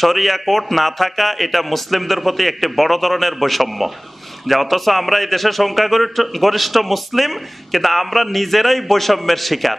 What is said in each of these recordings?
শরিয়া কোর্ট না থাকা এটা মুসলিমদের প্রতি একটি বড় ধরনের বৈষম্য। যে অথচ আমরা এই দেশের সংখ্যাগরিষ্ঠ, গরিষ্ঠ মুসলিম, কিন্তু আমরা নিজেরাই বৈষম্যের শিকার।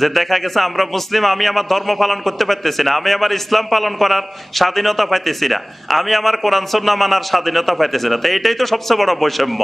যে দেখা গেছে আমরা মুসলিম, আমি আমার ধর্ম পালন করতে পারতেছি না, আমি আমার ইসলাম পালন করার স্বাধীনতা পাইতেছি না, আমি আমার কোরআন সন্না মানার স্বাধীনতা পাইতেছি না। তো এটাই তো সবচেয়ে বড় বৈষম্য।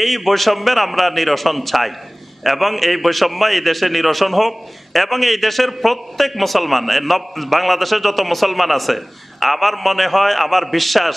এই বৈষম্যের আমরা নিরসন চাই। এবং এই বৈষম্য এই দেশে নিরসন হোক, এবং এই দেশের প্রত্যেক মুসলমান বাংলাদেশের যত মুসলমান আছে, আমার মনে হয়, আমার বিশ্বাস,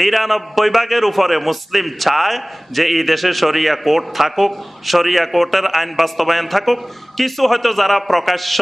নিরানব্বই ভাগের উপরে মুসলিম চায় যে এই দেশে শরিয়া কোর্ট থাকুক, শরিয়া কোর্টের আইন বাস্তবায়ন থাকুক। কিছু হয়তো যারা প্রকাশ্য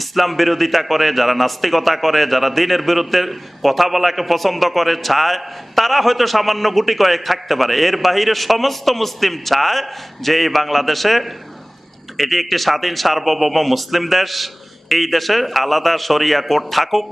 ইসলাম বিরোধিতা করে, যারা নাস্তিকতা করে, যারা দিনের বিরুদ্ধে কথা বলাকে পছন্দ করে, চায়, তারা হয়তো সামান্য গুটি কয়েক থাকতে পারে। এর বাহিরে সমস্ত মুসলিম চায় যে এই বাংলাদেশে এটি একটি স্বাধীন সার্বভৌম মুসলিম দেশ। এই দেশের আলাদা শরিয়া কোর্ট থাকুক,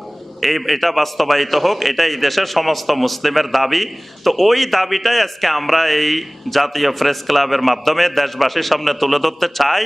এই, এটা বাস্তবায়িত হোক এটা এই দেশের সমস্ত মুসলিমের দাবি। তো ওই দাবিটাই আজকে আমরা এই জাতীয় প্রেস ক্লাবের মাধ্যমে দেশবাসীর সামনে তুলে ধরতে চাই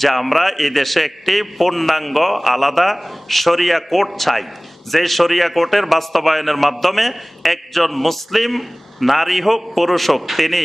যে আমরা এই দেশে একটি পূর্ণাঙ্গ, আলাদা শরিয়া কোর্ট চাই। যে শরিয়া কোর্টের বাস্তবায়নের মাধ্যমে একজন মুসলিম নারী হোক, পুরুষ হোক, তিনি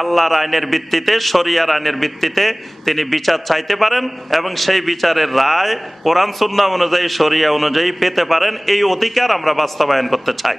আল্লাহর আইনের ভিত্তিতে, শরিয়ার আইনের ভিত্তিতে তিনি বিচার চাইতে পারেন এবং সেই বিচারের রায় কোরআন সুন্না অনুযায়ী, শরিয়া অনুযায়ী পেতে পারেন। এই অধিকার আমরা বাস্তবায়ন করতে চাই।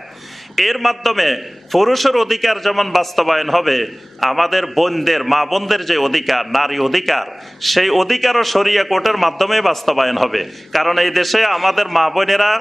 এর মাধ্যমে পুরুষের অধিকার যেমন বাস্তবায়ন হবে, আমাদের বোনদের, মা বোনদের যে অধিকার, নারী অধিকার, সেই অধিকারও শরিয়া কোর্টের মাধ্যমে বাস্তবায়ন হবে। কারণ এই দেশে আমাদের মা বোনেরা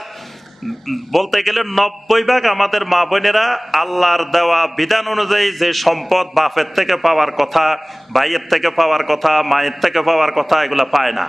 বলতে গেলে নব্বই ভাগ আমাদের মা বোনেরা আল্লাহর দেওয়া বিধান অনুযায়ী যে সম্পদ বাপের থেকে পাওয়ার কথা, ভাইয়ের থেকে পাওয়ার কথা, মায়ের থেকে পাওয়ার কথা, এগুলো পায় না।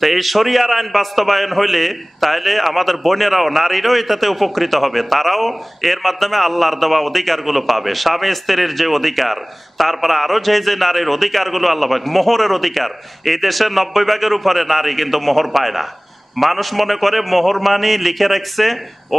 তো এই শরিয়ার আইন বাস্তবায়ন হইলে তাহলে আমাদের বোনেরাও, নারীরাও এটাতে উপকৃত হবে। তারাও এর মাধ্যমে আল্লাহর দেওয়া অধিকারগুলো পাবে। স্বামী স্ত্রীর যে অধিকার, তারপরে আরও যে যে নারীর অধিকারগুলো আল্লাহ মোহরের অধিকার। এই দেশের নব্বই ভাগের উপরে নারী কিন্তু মোহর পায় না। মানুষ মনে করে মোহর মানি লিখে রাখছে,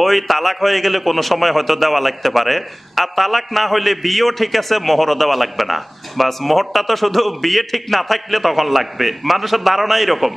ওই তালাক হয়ে গেলে কোনো সময় হয়তো দেওয়া লাগতে পারে। আর তালাক না হইলে বিয়েও ঠিক আছে, মোহরও দেওয়া লাগবে না। বাস, মোহরটা তো শুধু বিয়ে ঠিক না থাকলে তখন লাগবে। মানুষের ধারণা এরকম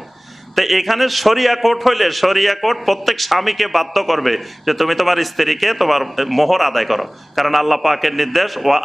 তো এখানে সরিয়া কোর্ট হইলে সরিয়া কোর্ট প্রত্যেক স্বামীকে বাধ্য করবে যে তুমি তোমার স্ত্রীকে তোমার মোহর আদায় করো। কারণ আল্লাহ পাকের নির্দেশ, ওয়া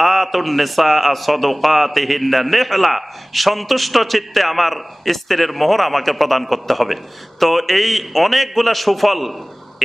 নেহলা সন্তুষ্ট চিত্তে আমার স্ত্রীর মোহর আমাকে প্রদান করতে হবে। তো এই অনেকগুলা সুফল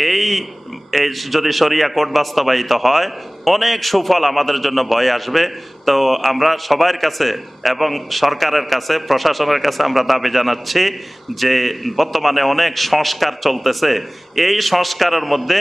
এই যদি শরিয়া কোর্ট বাস্তবায়িত হয়, অনেক সুফল আমাদের জন্য বয়ে আসবে। তো আমরা সবার কাছে এবং সরকারের কাছে, প্রশাসনের কাছে আমরা দাবি জানাচ্ছি যে বর্তমানে অনেক সংস্কার চলতেছে। এই সংস্কারের মধ্যে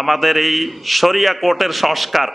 আমাদের এই শরিয়া কোর্টের সংস্কার,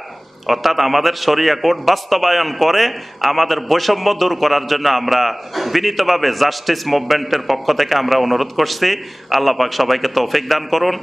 অর্থাৎ আমাদের শরিয়া কোর্ট বাস্তবায়ন করে আমাদের বৈষম্য দূর করার জন্য আমরা বিনীতভাবে জাস্টিস মুভমেন্টের পক্ষ থেকে আমরা অনুরোধ করছি। আল্লাহ পাক সবাইকে তৌফিক দান করুন।